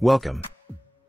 Welcome.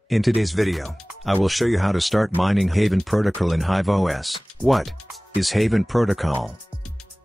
In today's video, I will show you how to start mining Haven Protocol in Hive OS. What is Haven Protocol?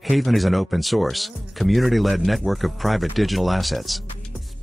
Haven is an open source, community-led network of private digital assets.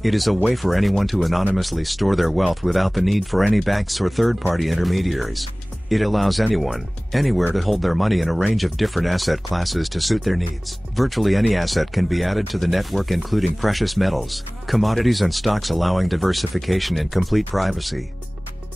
It is a way for anyone to anonymously store their wealth without the need for any banks or third-party intermediaries. It allows anyone, anywhere to hold their money in a range of different asset classes to suit their needs. Virtually any asset can be added to the network including precious metals, commodities and stocks allowing diversification and complete privacy.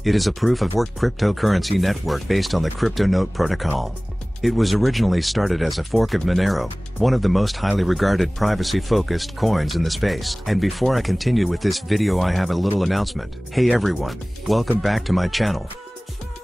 It is a proof-of-work cryptocurrency network based on the CryptoNote protocol. It was originally started as a fork of Monero, one of the most highly regarded privacy-focused coins in the space. And before I continue with this video I have a little announcement. Hey everyone, welcome back to my channel.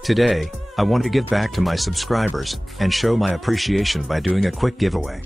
Today, I want to give back to my subscribers, and show my appreciation by doing a quick giveaway.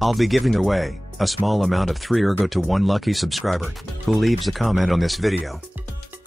I'll be giving away, a small amount of 3 Ergo to one lucky subscriber, who leaves a comment on this video.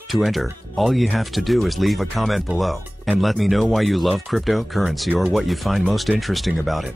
To enter, all you have to do is leave a comment below, and let me know why you love cryptocurrency or what you find most interesting about it.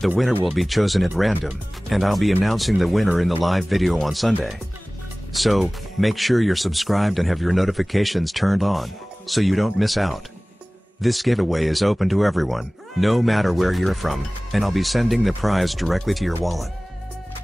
The winner will be chosen at random, and I'll be announcing the winner in the live video on Sunday. So, make sure you're subscribed and have your notifications turned on so you don't miss out. This giveaway is open to everyone, no matter where you're from, and I'll be sending the prize directly to your wallet.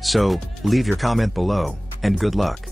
So, leave your comment below, and good luck.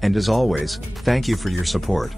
And as always, thank you for your support.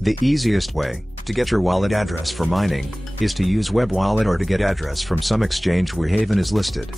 The easiest way, to get your wallet address for mining, is to use web wallet or to get address from some exchange where Haven is listed.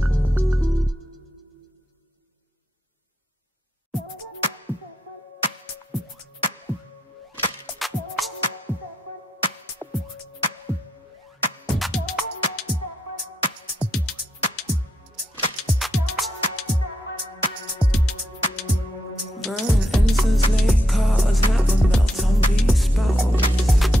Incense late cars, never melt on these bones.